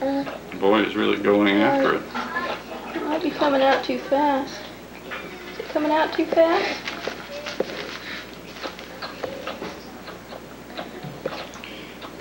The boy is really going after it. It might be coming out too fast. Is it coming out too fast?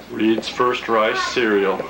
Reed's first rice cereal.